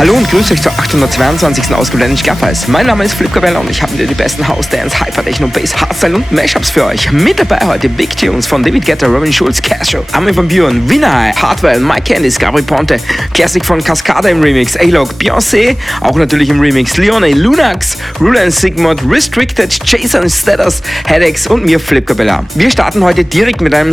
Hallo und grüße euch zur 822. Ausgabe der Scarface. Mein Name ist Flip Cabella und ich habe wieder die besten House Dance, Hyper Techno, Bass, Hardstyle und Mashups für euch. Mit dabei heute Big Tunes von David Guetta, Robin Schulz, Castro, Armin van Buren, Vinay, Hardwell, Mike Candice, Gabri Ponte, Classic von Cascada im Remix, A-Log, Beyoncé, auch natürlich im Remix, Leone, Lunax, Ruler Sigmund, Restricted, Jason Status, Headaches und mir Flip Cabella. Wir starten heute direkt mit einem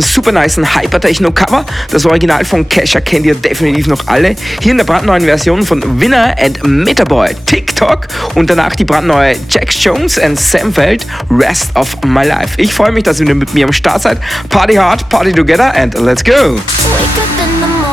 super niceen Hyper Techno Cover. Das Original von Kesha kennt ihr definitiv noch alle. Hier in der brandneuen Version von Winner and Metaboy, TikTok und danach die brandneue Jax Jones and Sam Feld, Rest of My Life. Ich freue mich, dass ihr mit mir am Start seid. Party hard, party together and let's go!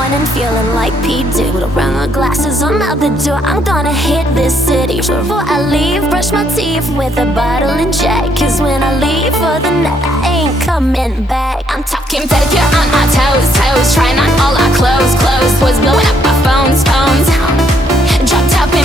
Morning feeling like P. Doodle. Around the glasses on out the door. I'm gonna hit this city. Before I leave, brush my teeth with a bottle and jack. Cause when I leave for the night, I ain't coming back. I'm talking pedicure on my toes, toes. Trying on all our clothes, clothes. Boys blowing up our phones, phones.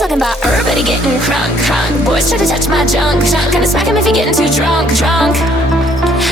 talking about everybody getting crunk, crunk. Boys try to touch my junk, junk. Gonna smack 'em if you're getting too drunk, drunk.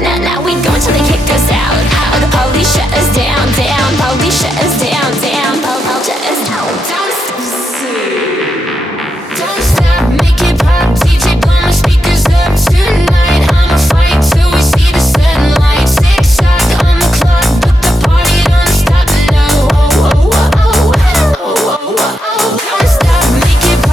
Now, now we go until they kick us out, out. The police shut us down, down. Police shut us down, down.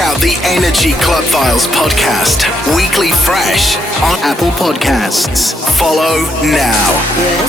Out the Energy Club Files podcast, weekly fresh on Apple Podcasts. Follow now. Yeah,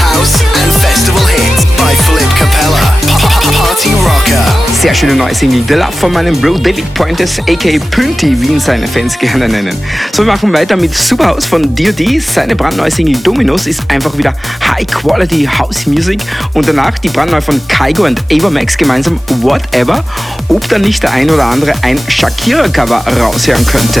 The Love von meinem Bro David Pointes, aka Pünti, wie ihn seine Fans gerne nennen. So, wir machen weiter mit Superhouse von D.O.D. Seine brandneue Single Dominos ist einfach wieder High Quality House Music und danach die brandneue von Kaigo und Ava Max gemeinsam Whatever, ob dann nicht der ein oder andere ein Shakira-Cover raushören könnte.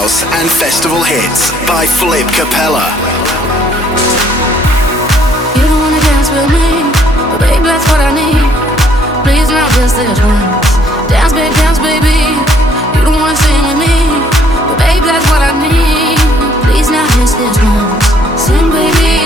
house and festival hits by Flip Capella. You don't wanna dance with me, but baby, that's what I need. Please not just this once. Dance, baby, dance, baby. You don't wanna sing with me, but baby, that's what I need. Please not just this once. Sing, baby.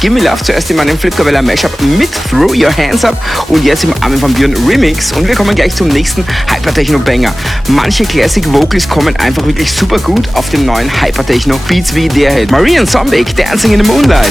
Gimme Love zuerst in meinem Flipkabella Mashup mit Throw Your Hands Up und jetzt im Armin van Buren Remix. Und wir kommen gleich zum nächsten Hypertechno-Banger. Manche Classic Vocals kommen einfach wirklich super gut auf dem neuen Hypertechno Beats wie der Hit. Marian Zombie, Dancing in the Moonlight.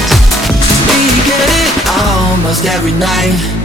We get it almost every night.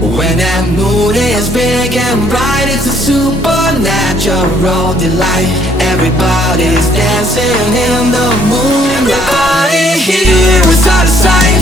When that moon is big and bright, it's a supernatural delight. Everybody's dancing in the moonlight. Everybody here is out of sight.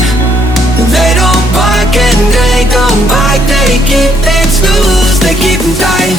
They don't bark and they don't bite. They keep things loose, they keep them tight.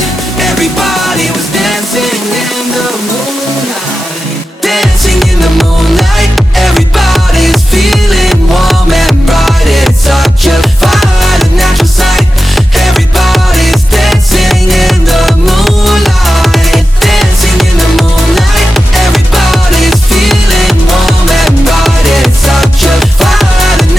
Everybody was dancing in the moonlight. Dancing in the moonlight. Everybody's feeling warm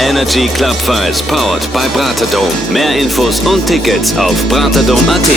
Energy Club Files powered by Bratadome. Mehr Infos und Tickets auf bratadome.at.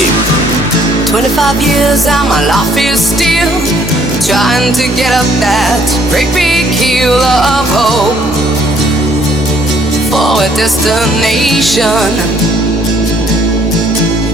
25 years and my life is still trying to get up that great big hill of hope for a destination.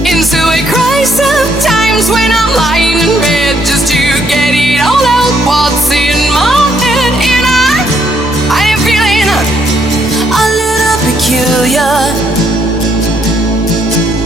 Into a crisis of times when I'm lying in bed just to get it all out what's in peculiar.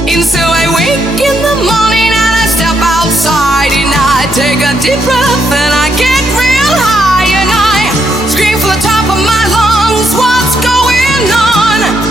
And so I wake in the morning and I step outside and I take a deep breath and I get real high and I scream from the top of my lungs, what's going on?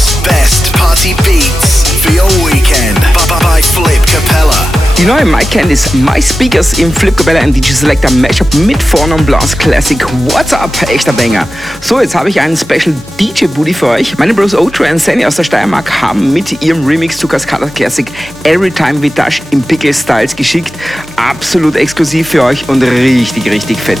Neue Mike Candice, My Speakers im Flip Cabella DJ Selector Mashup mit Fornon Blast Classic. What's up? Echter Banger. So, jetzt habe ich einen Special DJ Booty für euch. Meine Bros Otra und Sandy aus der Steiermark haben mit ihrem Remix zu Cascada Classic Everytime Vitash im Pickle Styles geschickt. Absolut exklusiv für euch und richtig, richtig fett.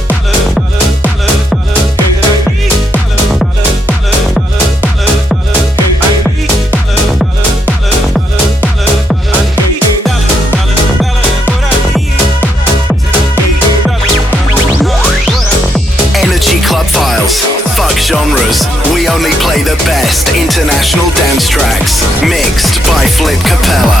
international dance tracks, mixed by Flip Capella.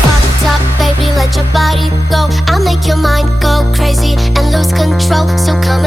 Fucked up, baby, let your body go. I'll make your mind go crazy and lose control. So come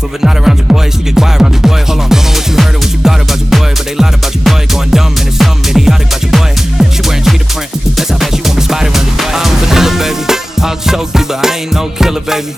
truthful, but not around your boy. She get quiet around your boy. Hold on, don't know what you heard or what you thought about your boy, but they lied about your boy. Going dumb and it's something idiotic about your boy. She wearing cheetah print. That's how bad she want me spotted around your boy. I'm vanilla, baby. I'll choke you, but I ain't no killer, baby.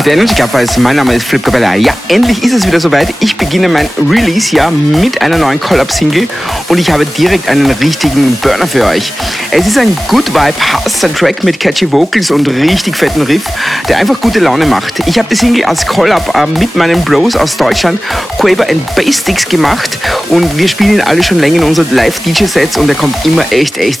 Der Energy weiß, mein Name ist Flip Cabella. Ja, endlich ist es wieder soweit. Ich beginne mein Release-Jahr mit einer neuen Collab-Single und ich habe direkt einen richtigen Burner für euch. Es ist ein Good Vibe Hustle-Track mit catchy Vocals und richtig fetten Riff, der einfach gute Laune macht. Ich habe die Single als Collab äh, mit meinen Bros aus Deutschland, Quaver and Basics gemacht und wir spielen ihn alle schon länger in unseren Live-DJ-Sets und er kommt immer echt, echt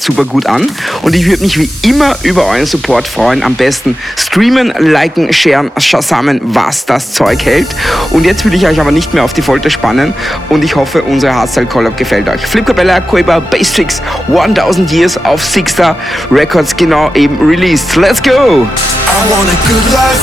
super gut an. Und ich würde mich wie immer über euren Support freuen. Am besten streamen, liken, sharen, shazamen, was das Zeug hält. Und jetzt will ich euch aber nicht mehr auf die Folter spannen und ich hoffe, unsere Hardstyle Collab gefällt euch. Flip Capella, Quaver, Basics, 1000 Years auf Sixter Records genau eben released. Let's go! I want a good life,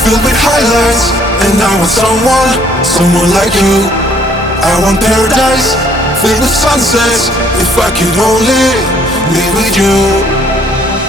filled with highlights. And I want someone, someone like you. I want paradise, filled with sunsets. If I could only live with you.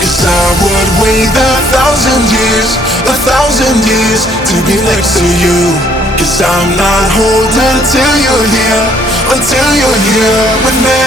Cause I would wait a thousand years, a thousand years to be next to you. Cause I'm not holding till you're here, until you're here with me.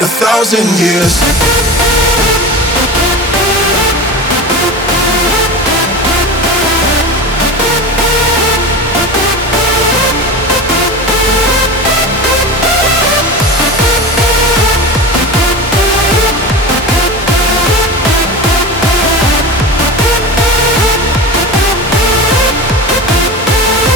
A thousand years.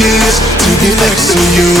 Years to be next to you.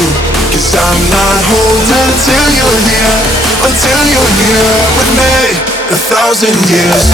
Cause I'm not holding till you're here, until you're here with me. A thousand years.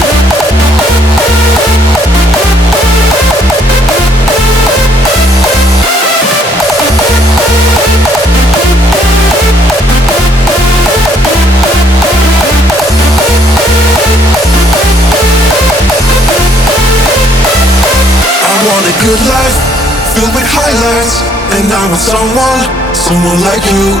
Someone like you.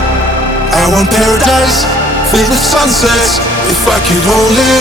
I want paradise, filled with sunsets. If I could only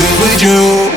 live with you.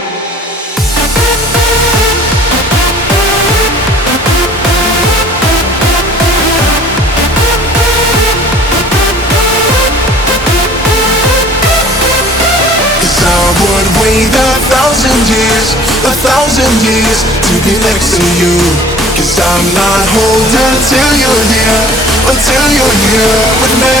I would wait a thousand years, a thousand years to be next to you. Cause I'm not holding till you're here, until you're here with me.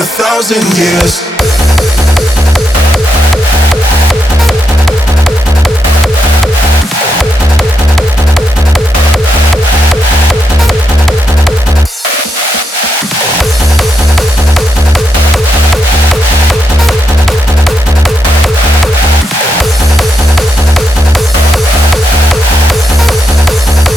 A thousand years.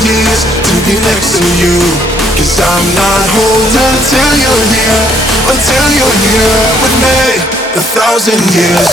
Years to be next to you. Cause I'm not holding till you're here, until you're here with me. A thousand years.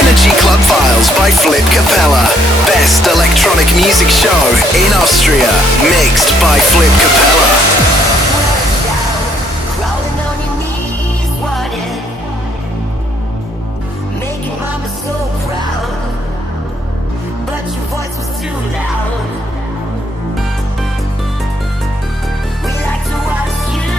Energy Club Files by Flip Capella. Best electronic music show in Austria. Mixed by Flip Capella.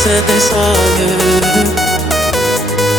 said they saw you.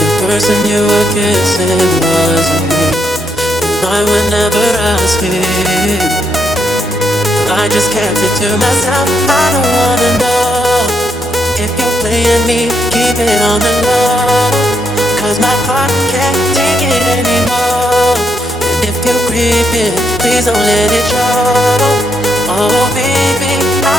The person you were kissing was me. And I would never ask you. I just kept it to myself. I don't wanna know if you're playing me. Keep it on the low. Cause my heart can't take it anymore. And if you're creeping, please don't let it show.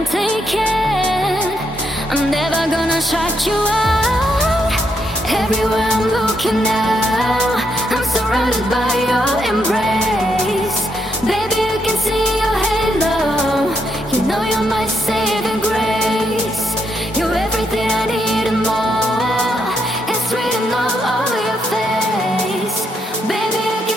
I'm taking. I'm never gonna shut you out. Everywhere I'm looking now, I'm surrounded by your embrace.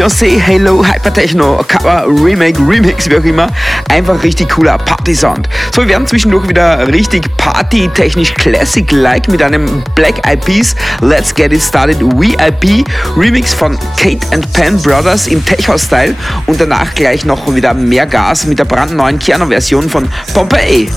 Beyoncé Halo Hypertechno Cover Remake, Remix, wie auch immer. Einfach richtig cooler Party-Sound. So, wir werden zwischendurch wieder richtig party-technisch Classic-like mit einem Black Eyed Peas Let's Get It Started VIP Remix von Kate and Pan Brothers im Tech House Style und danach gleich noch wieder mehr Gas mit der brandneuen Kernversion von Pompeii.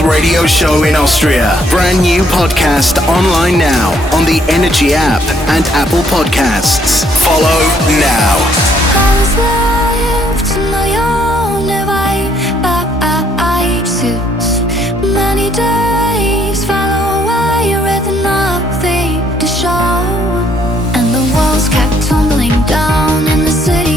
Radio show in Austria. Brand new podcast online now on the Energy app and Apple Podcasts. Follow now.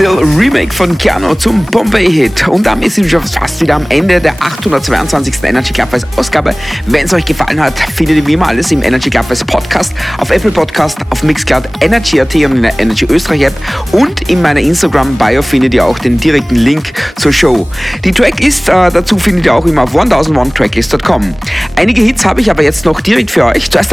Bestill Remake von Keanu zum Bombay-Hit. Und damit sind wir schon fast wieder am Ende der 822. Energy Clubhouse Ausgabe. Wenn es euch gefallen hat, findet ihr wie immer alles im Energy Clubhouse Podcast, auf Apple Podcast, auf Mixcloud, Energy.at und in der Energy Österreich App. Und in meiner Instagram-Bio findet ihr auch den direkten Link zur Show. Die Tracklist äh, dazu findet ihr auch immer auf 1001tracklist.com. Einige Hits habe ich aber jetzt noch direkt für euch. Zuerst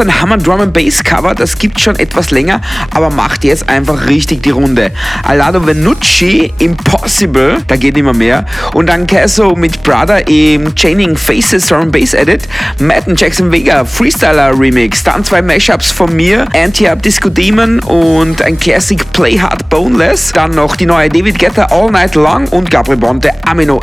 ein Hammer Drum and Bass Cover, das gibt schon etwas länger, aber macht jetzt einfach richtig die Runde. Alado Venucci, Impossible, da geht immer mehr. Und dann Casso mit Brother im Chaining Faces Drum Bass Edit. Matt und Jackson Vega, Freestyler Remix. Dann zwei Mashups von mir, Anti-Up Disco Demon und ein Classic Play Hard Boneless. Dann noch die neue David Guetta All Night Long und Gabriel Bonte Amino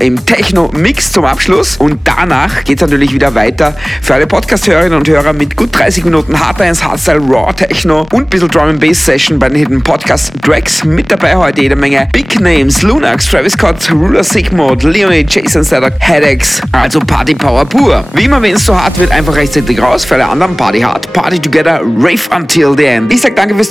im Techno Mix zum Abschluss. Und danach geht es natürlich wieder weiter für alle Podcast-Hörerinnen und Hörer mit gut 30 Minuten Hard Dance, Hardstyle, Raw Techno und ein bisschen Drum and Bass Session bei den Hidden Podcast Tracks. Mit dabei heute jede Menge Big Names, Lunax, Travis Scott, Ruler Sigmod, Leonie, Jason Stadak, Headaches, also Party Power pur. Wie immer, wenn es so hart wird, einfach rechtzeitig raus. Für alle anderen Party hard, Party together, rave until the end. Ich sag danke fürs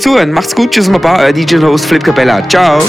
Zuhören, macht's gut, tschüss, Maba, euer DJ und Host Flip Capella. Ciao.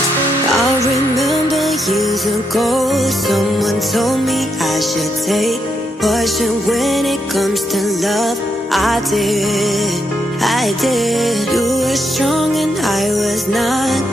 I did. You were strong and I was not.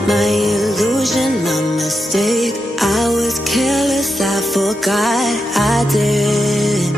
Forgot I did.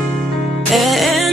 And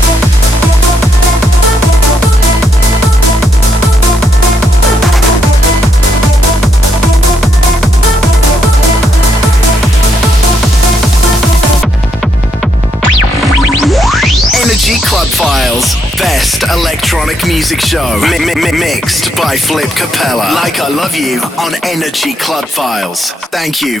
electronic music show mi- mi- mixed by Flip Capella. Like I Love You on Energy Club Files. Thank you.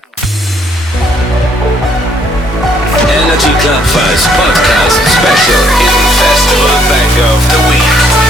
Energy Club Files podcast special in Festival Banger of the Week.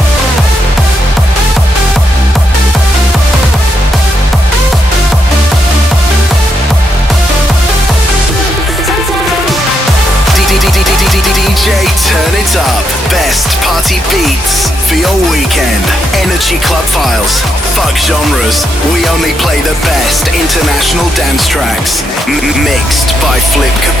Mixed by Flip Capella.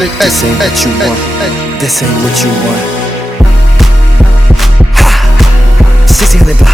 This ain't what you want. This ain't what you want. In the block.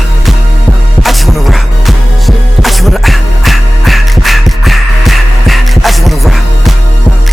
I just wanna rock. I just wanna. ah, ah, ah. I just wanna rock.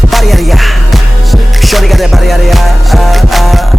Body out of ya. Shorty got that body out of ya.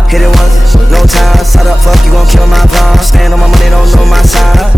Hit it once, no time. Side up, fuck you gon' kill my vibe. Stand on my money, don't know my size.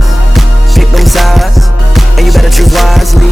Pick them sides, and you better choose wisely.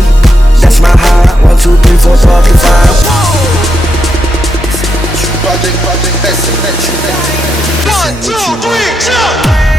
That's my high. One, two, three, four, five, five. One, two, three, jump!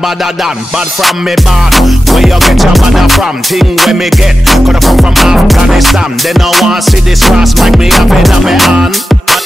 badder than Bad from me bad Where you get your badder from? Thing where me get Coulda come from Afghanistan They no want see this ras Make me have it on me hand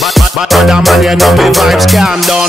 Bad, bad, bad, bad man you know me vibes calm down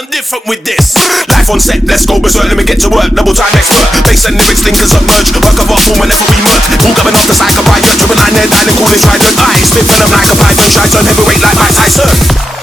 something different with this. Life on set, let's go berserk. Let me get to work. Double time expert. Bass and lyrics, linkers up, merge. Work of art form whenever we merge. All coming off the side of riot. Dribbling line, they're dining, calling trident. I spit venom like a python. Shite on heavyweight like Mike Tyson.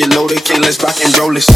it loaded, can't let's rock and roll it.